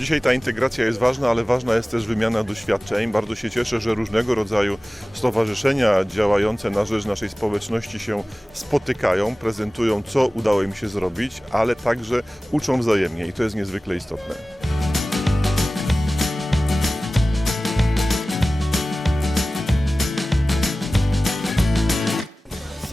Dzisiaj ta integracja jest ważna, ale ważna jest też wymiana doświadczeń. Bardzo się cieszę, że różnego rodzaju stowarzyszenia działające na rzecz naszej społeczności się spotykają, prezentują, co udało im się zrobić, ale także uczą wzajemnie i to jest niezwykle istotne.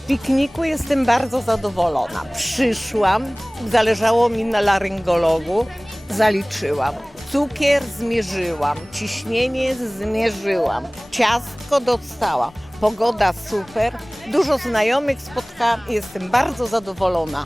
Pikniku jestem bardzo zadowolona. Przyszłam, zależało mi na laryngologu, zaliczyłam. Cukier zmierzyłam, ciśnienie zmierzyłam, ciastko dostałam. Pogoda super, dużo znajomych spotkałam i jestem bardzo zadowolona.